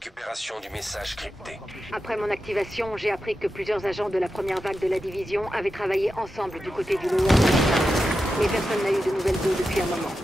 Récupération du message crypté. Après mon activation, j'ai appris que plusieurs agents de la première vague de la division avaient travaillé ensemble du côté du Lower Mais personne n'a eu de nouvelles d'eux depuis un moment.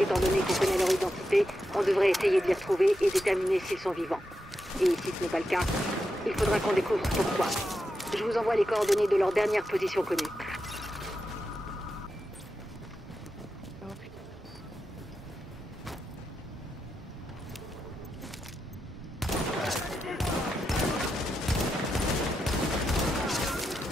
Étant donné qu'on connaît leur identité, on devrait essayer de les retrouver et déterminer s'ils sont vivants. Et si ce n'est pas le cas, il faudra qu'on découvre pourquoi. Je vous envoie les coordonnées de leur dernière position connue. Oh putain.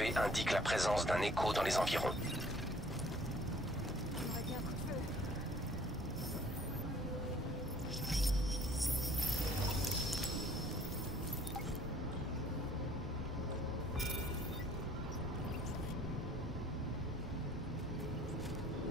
Indiquent la présence d'un écho dans les environs.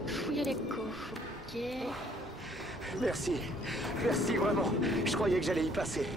Fouiller. Ok. Merci. Merci vraiment. Je croyais que j'allais y passer.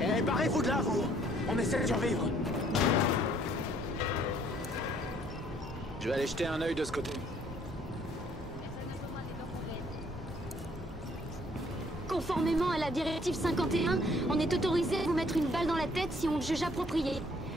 Eh, barrez-vous de là, vous On essaie de survivre. Je vais aller jeter un œil de ce côté. Conformément à la directive 51, on est autorisé à vous mettre une balle dans la tête si on le juge approprié.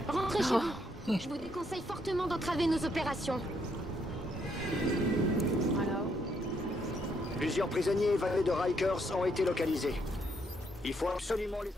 Rentrez chez vous. Je vous déconseille fortement d'entraver nos opérations. Voilà. Plusieurs prisonniers évadés de Rikers ont été localisés. Il faut absolument les...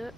la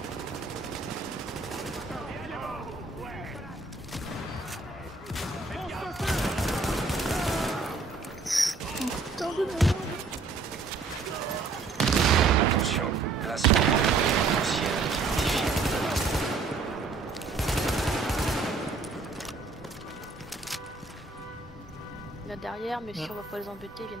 derrière, mais si on va pas les embêter, ils viennent.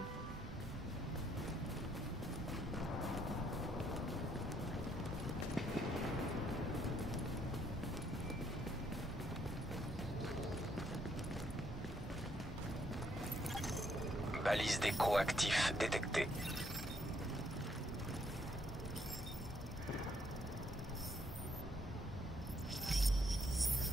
Balise d'écho actif détectée.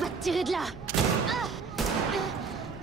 Va te tirer de là. Ah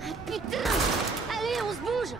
Ah, Putain. Allez, on se bouge.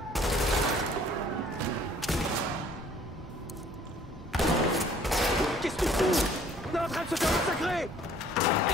Qu'est-ce que tu fous? On est en train de se faire massacrer.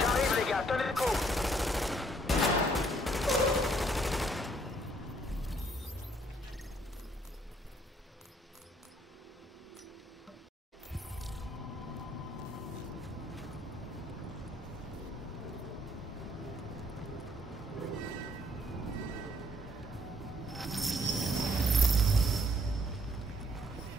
J'arrive les gars, tenez le coup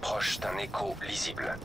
proche d'un écho lisible.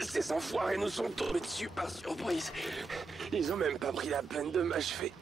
Ces enfoirés nous sont tombés dessus par surprise. Ils ont même pas pris la peine de m'achever.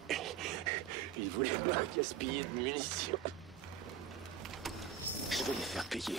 Ils voulaient pas gaspiller de munitions. Je vais les faire payer.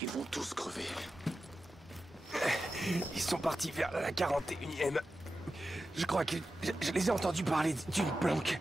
Ils vont tous crever. Ils sont partis vers la 41e. Je crois que je, les ai entendus parler d'une planque.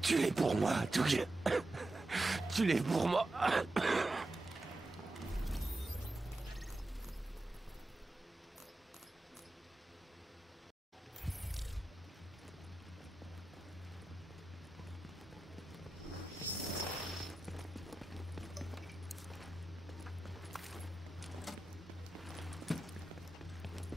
Tue-les pour moi, Doug. Tue-les pour moi.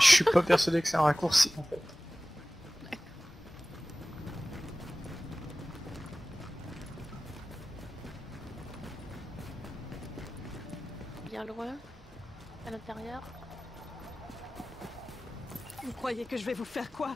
Je suis pas persuadé que c'est un raccourci en fait. Bien loin. À l'intérieur. Vous croyez que je vais vous faire quoi?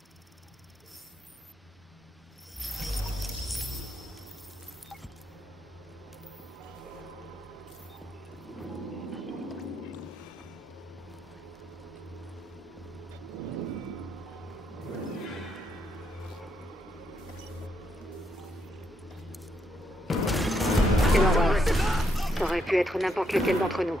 Aurait pu être n'importe lequel d'entre nous.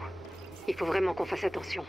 Il faut vraiment qu'on fasse attention.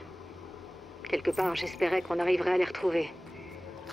Quelque part, j'espérais qu'on arriverait à les retrouver.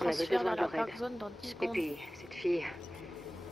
On avait besoin leur aide. 10 Et puis, cette fille...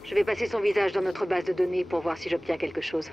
Je vais passer son visage dans notre base de données pour voir si j'obtiens quelque chose.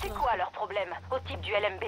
C'est quoi leur problème au type du LMB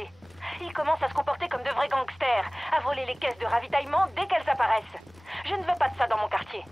Ils commencent à se comporter comme de vrais gangsters, à voler les caisses de ravitaillement dès qu'elles apparaissent. Je ne veux pas de ça dans mon quartier.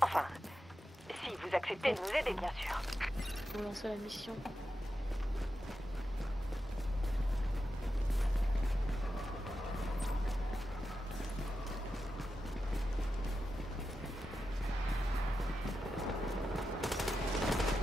Enfin, si vous acceptez de nous aider, bien sûr. chose. Vous lancez la mission.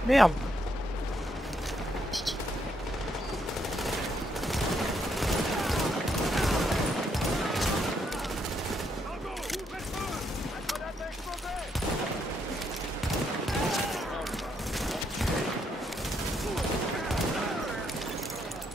Merde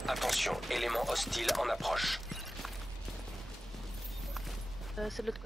Attention, élément hostile en approche. Euh, c'est de l'autre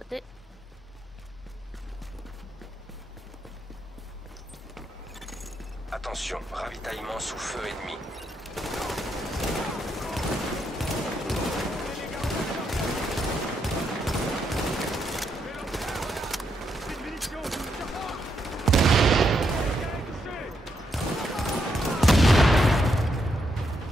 Attention, ravitaillement sous feu ennemi.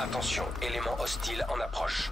Attention, élément hostile en approche.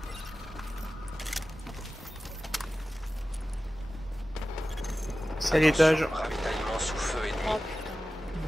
C'est l'étage. Ravitaillement sous feu. Oh.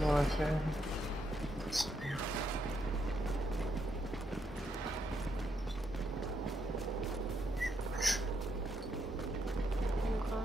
On va faire. Mon grain.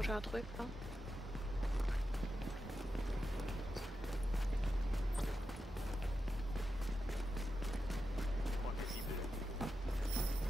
J'ai un truc là.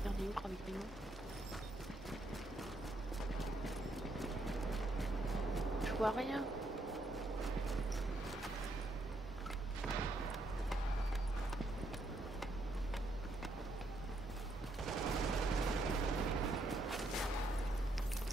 Merde, il est où le ravitaillement Je vois rien.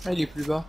Ah, il est plus bas.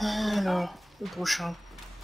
Alors, le prochain.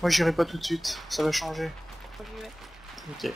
Moi j'irai pas tout de suite, ça va changer. Ok.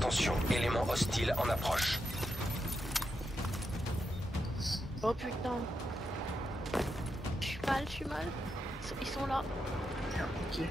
Attention, élément hostile en approche. Oh putain. Je suis mal, je suis mal. Ils sont- là. Ok.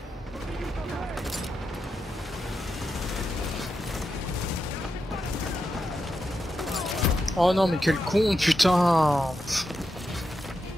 Oh non mais quel con putain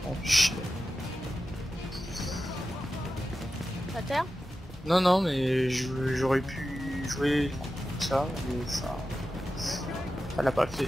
Oh chier. La terre? Non non mais je- j'aurais pu jouer ça ça... Ça l'a pas fait.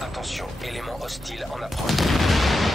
Attention, élément hostile en approche.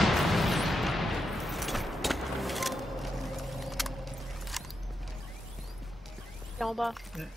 En bas. Ouais. Là,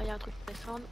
il y a un truc pour descendre.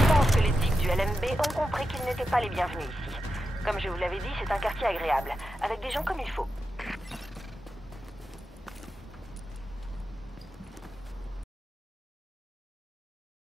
Je pense que les types du LMB ont compris qu'ils n'étaient pas les bienvenus ici. Comme je vous l'avais dit, c'est un quartier agréable, avec des gens comme il faut.